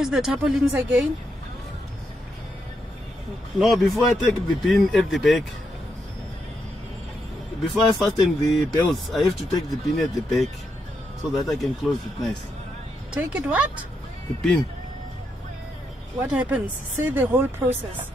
Use the tarpaulins again. No, before I take the pin at the back, before I fasten the belts, I have to take the pin at the back so that I can close it nice. Take it what? The pin. What happens? Say the whole process.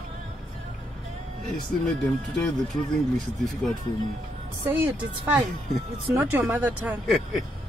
You see, madam, to tell you the truth, English is difficult for me. Say it, it's fine. it's not your mother tongue.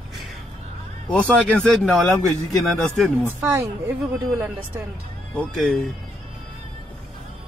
Also, I can say it in our language, you can understand It's most. fine. Everybody will understand. Okay.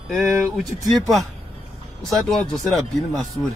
Eh, uchitipa usati wadzosera bhini masure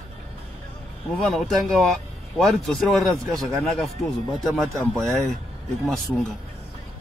unofanira kutanga wa- waridzosera wariradzika zvakanaka futi wozobata matambo ayaye ekumasunga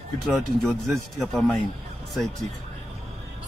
kuitira kuti njodzi dzichiitika pamaini dzisaitika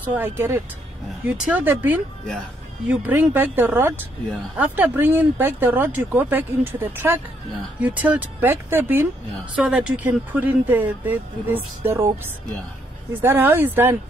So I get it. Yeah. You till the bin, yeah you bring back the rod. yeah After bringing back the rod, you go back into the truck. yeah You tilt back the bin Yeah. so that you can put in the the, The this, ropes. the ropes. yeah Is that how it's done?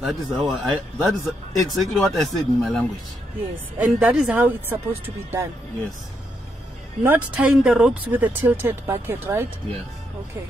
that is how I, that is exactly what i said in my language Yes. And that is how it's supposed to be done. yes Not tying the ropes with a tilted bucket, right? yes Okay.